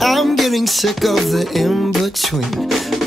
I'm getting sick of the in between.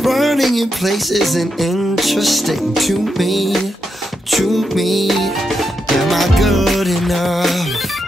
Running in place isn't interesting to me. To me, am I good enough?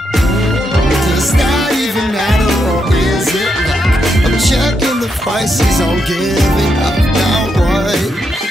Does that even matter or is it luck? I'm checking the prices I'm giving up now. downright.